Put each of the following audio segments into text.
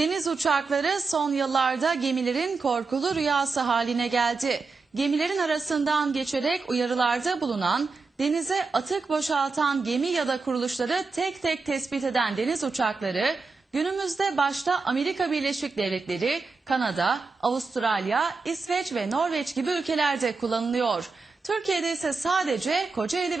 Deniz uçakları son yıllarda gemilerin korkulu rüyası haline geldi. Gemilerin arasından geçerek uyarılarda bulunan, denize atık boşaltan gemi ya da kuruluşları tek tek tespit eden deniz uçakları, günümüzde başta Amerika Birleşik Devletleri, Kanada, Avustralya, İsveç ve Norveç gibi ülkelerde kullanılıyor. Türkiye'de ise sadece Kocaeli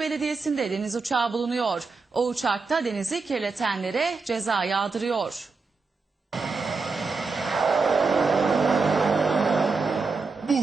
Belediyesi'nde deniz uçağı bulunuyor. O uçakta denizi kirletenlere ceza yağdırıyor.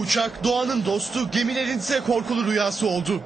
Uçak doğanın dostu, gemilerin ise korkulu rüyası oldu.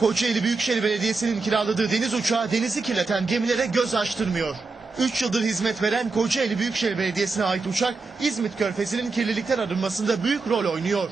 Kocaeli Büyükşehir Belediyesi'nin kiraladığı deniz uçağı denizi kirleten gemilere göz açtırmıyor. 3 yıldır hizmet veren Kocaeli Büyükşehir Belediyesi'ne ait uçak İzmit Körfezi'nin kirlilikten arınmasında büyük rol oynuyor.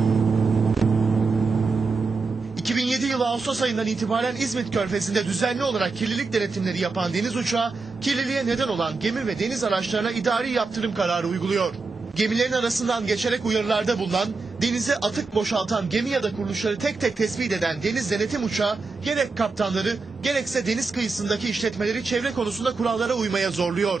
...2007 yılı Ağustos ayından itibaren İzmit Körfezi'nde düzenli olarak kirlilik denetimleri yapan deniz uçağı... ...kirliliğe neden olan gemi ve deniz araçlarına idari yaptırım kararı uyguluyor. Gemilerin arasından geçerek uyarılarda bulunan... ...denize atık boşaltan gemi ya da kuruluşları tek tek tespit eden deniz denetim uçağı... ...gerek kaptanları gerekse deniz kıyısındaki işletmeleri çevre konusunda kurallara uymaya zorluyor.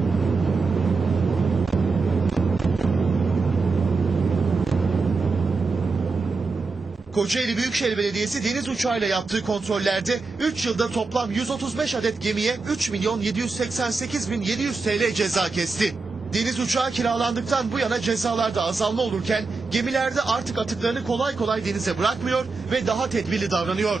Kocaeli Büyükşehir Belediyesi deniz uçağıyla yaptığı kontrollerde 3 yılda toplam 135 adet gemiye 3 milyon 788 bin 700 TL ceza kesti. Deniz uçağı kiralandıktan bu yana cezalarda azalma olurken gemilerde artık atıklarını kolay kolay denize bırakmıyor ve daha tedbirli davranıyor.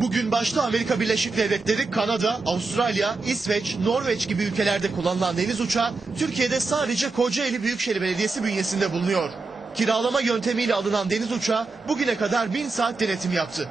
Bugün başta Amerika Birleşik Devletleri, Kanada, Avustralya, İsveç, Norveç gibi ülkelerde kullanılan deniz uçağı Türkiye'de sadece Kocaeli Büyükşehir Belediyesi bünyesinde bulunuyor. Kiralama yöntemiyle alınan deniz uçağı bugüne kadar 1000 saat denetim yaptı.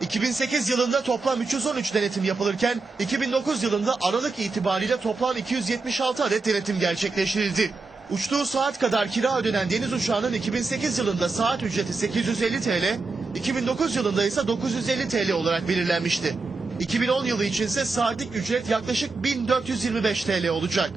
2008 yılında toplam 313 denetim yapılırken 2009 yılında Aralık itibariyle toplam 276 adet denetim gerçekleştirildi. Uçtuğu saat kadar kira ödenen deniz uçağının 2008 yılında saat ücreti 850 TL, 2009 yılında ise 950 TL olarak belirlenmişti. 2010 yılı içinse saatlik ücret yaklaşık 1425 TL olacak.